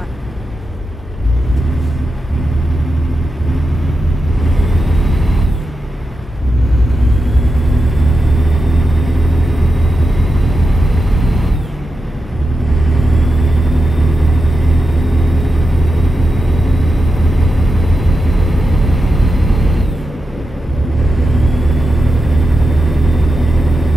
Turn